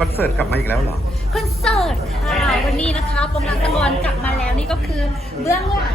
คอนเสิร์ตกลับมาอีกแล้วเหรอ คอนเสิร์ตค่ะวันนี้นะคะปงรักตะกอนกลับมาแล้วนี่ก็คือเบื้องหลัง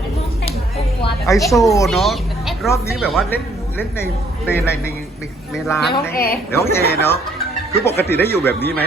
ในห้องแต่งตัวแบบ ไอโซเนาะ exclusive รอบนี้แบบว่าเล่นเล่นในในในในในในร้านในห้องแอร์ ในห้องแอร์เนาะคือปกติได้อยู่แบบนี้ไหม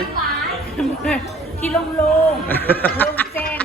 ที่โล่งๆโล่งแจ้ง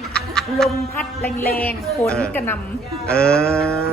ลมพัดแรงๆฝนกระหนเอ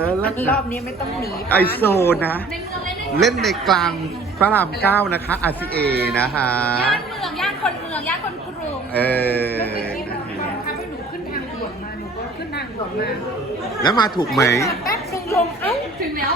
อำแล้วรอบนี้ไม่ต้องหนีไอโซนะ ในเมืองเล่นเล่นในกลาง พระรามเก้านะคะ RCA นะคะ ย่านเมืองย่านคนเมืองย่านคนกรุงเออ แล้วเมื่อกี้มันบังคับให้หนูขึ้นทางด่วนมาหนูก็ขึ้นทางด่วนมาแล้วมาถูกไหม แป๊บนึงลงเอ้าถึงแล้ว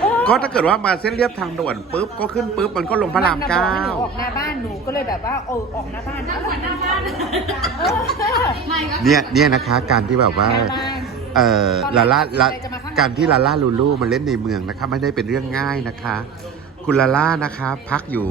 โอ้ก็ถ้าเกิดว่ามาเส้นเรียบทางด่วนปุ๊บก็ขึ้นปุ๊บมันก็ลงพระรามนน่ะเก้าบอกให้หนูออกหน้าบ้านหนูก็เลยแบบว่าโอ้ออกหน้าบ้านหน้าบ้านหน้าบ้านเออ ไม่ก็เนี่ยเนี่ยนะคะการที่แบบว่าหน้าบ้านเอ่อตอนแรลากล่าลาจะมาข้างหลังการที่ลาล่าลูลูมาเล่นในเมืองนะคะไม่ได้เป็นเรื่องง่ายนะคะ คุณลาล่านะคะพักอยู่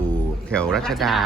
แถวรัชดา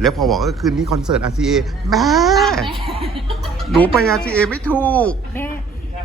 แล้วพอบอกว่าคืนนี้คอนเสิร์ต RCA แม่ หนูไป RCA ไม่ถูก แม่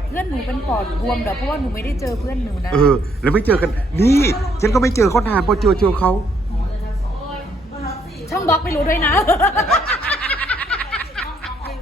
เพื่อนหนูเป็นปอดบวมเดี๋ยวเพราะว่าหนูไม่ได้เจอเพื่อนหนูนะเออ แล้วไม่เจอกัน นี่ ฉันก็ไม่เจอเขานานพอเจอเจอเขาช่องบล็อกไม่รู้ด้วยนะ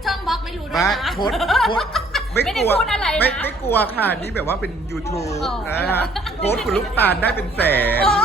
ช่องบล็อกไม่รู้ด้วยมานะ โพสต์โพสต์ ไม่ไม่กได้ลัวพูดอะไรนะไม่ไม่กลัวค่ะ นี่แบบว่าเป็น YouTube อ๋อ นะฮะโพสต์คุณลูกตาลได้เป็นแสน อ๋อ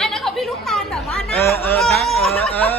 อันนั้นของพี่ลูกตาลแบบว่าหน้าเออเออนั่งเออเออ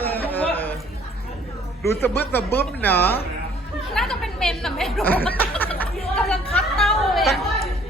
เออเออดูสะบึ้มสะบึ้มเนาะ น่าจะเป็นเมนแต่ไม่รู้กำลังคัดเต้าเลยอะ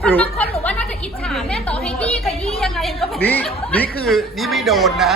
เอคนอบางคนหรือว่าน่าจะอิจฉาแม่ต่อให้ยี่กับยี่ยังไงก็ไม่นี่นี่คือนี่ไม่โดนนะ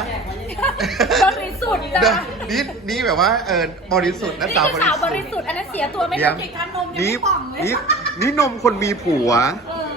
บริสุทธิ์จ้ะนี่ นี่แบบว่าเออบริสุทธิ์นะนี่สาวคืบอริสาวบสุทริธิ์สุทธิ์อันนั้นเสียตัวไม่เดี๋ต้ยอวงกินทานนมยังนี่ไม่ป่องเลยนี่นี่นมคนมีผัว เออ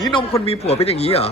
นี่นมคนมีผัวเป็นอย่างนี้เหรอ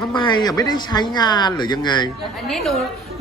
ทำไมอะไม่ได้ใช้งานหรือยังไง อันนี้หนู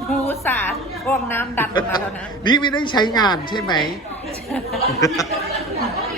หนูสาดฟองน้ำดันออกมาแล้วนะ นี่ไม่ได้ใช้งานใช่ไหม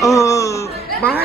เออ ไม่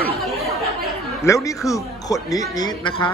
แล้วนี่คือคนนี้นี้นะคะ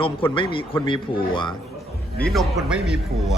นมคนไม่มีคนมีผัว นี่นมคนไม่มีผัว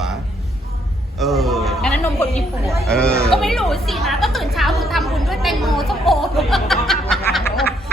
เออ อันนั้นนมคนมีผัวเออ ก็ไม่รู้สินะก็ตื่นเช้าหนูทำบุญด้วยแตงโมส้มโอ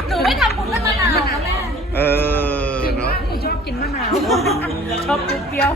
หนูไม่ทำบุญเรื่องมะนาวนะแม่เออถึงเนาะว่าหนูชอบกินมะนาว ชอบกินเปรี้ยว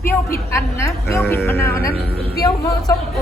เปรี้ยวผิดอันนะเปรี้ยวผิดมะนาวนะเปรี้ยวมะส้มโอ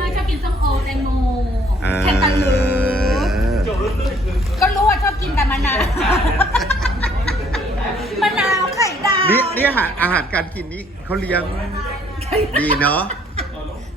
ไม่ชอบกินส้มโอแตงโมเออแคนตาลูปก็รู้ว่าชอบกินแต่มะนาวมะนาวไข่ดาว นี่นี่อาหารอาหารการกินนี่เขาเลี้ยง ดีเนาะ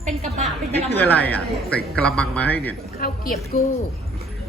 เป็นกระบะเป็นกนี่ระคืออะไรอะใส่กระมังมาให้เนี่ยข้าวเกรียบกู้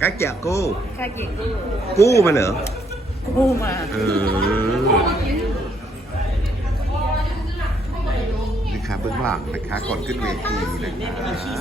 กะเกียกู้ ข้าวเกรียบกู้กู้มาเหรอกู้มาเออนี่ค่ะเบื้องหลังนะคะก่อนขึ้นเวทีนะคะ